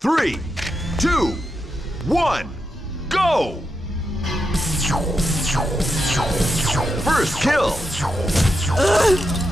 Three, two, one, go! First kill! Killing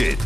detected.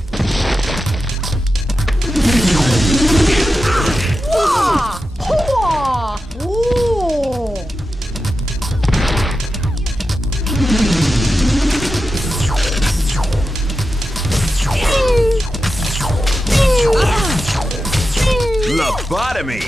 Lobotomy!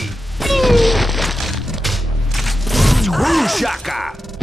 Shaka!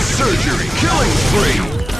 Surgery! Killing spree!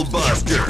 Skullbuster!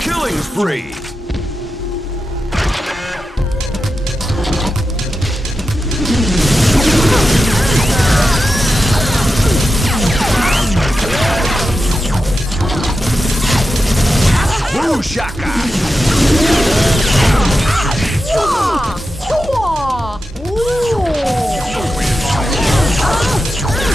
Killing spree!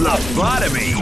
Lobotomy!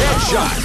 Headshot!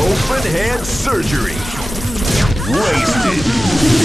Open hand surgery! Wasted!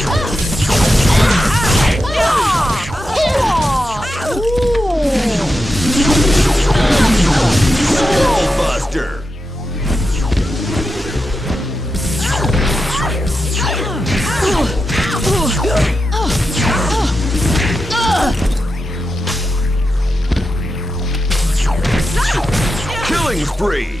Killing spree!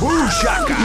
Boom shaka!